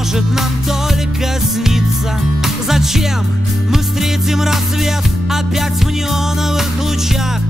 может нам только сниться. Зачем мы встретим рассвет Опять в неоновых лучах?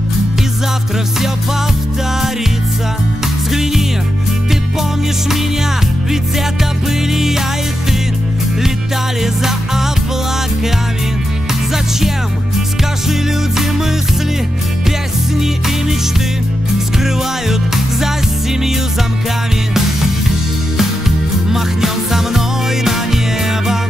И завтра все повторится. Взгляни, ты помнишь меня Ведь это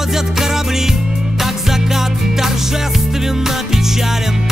бродят корабли, так закат торжественно печален.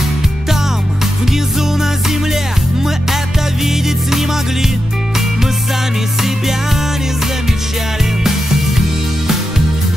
Там, внизу на земле, мы это видеть не могли, мы сами себя не замечали.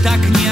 Так не